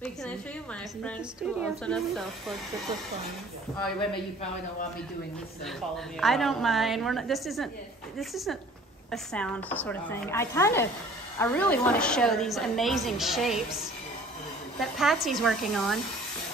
Wait, can I show you my at the friend who also does self portraits with phones? Oh, remember, you probably don't want me doing this, so follow me. I don't mind. We're not, this isn't this isn't a sound sort of thing. Oh. I kind of I really want to show these amazing shapes that Patsy's working on.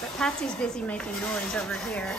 But Patsy's busy making noise over here.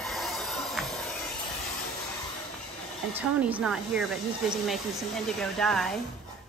And Tony's not here, but he's busy making some indigo dye.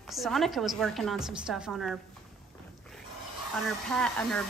Sonica was working on some stuff on her on her pat on her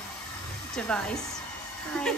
device. Hi.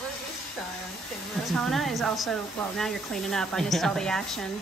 What is this star on camera? Tona is also well. Now you're cleaning up. I just saw the action.